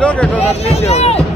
долго, как он отлетел.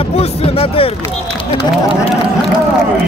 напутствие на дерби.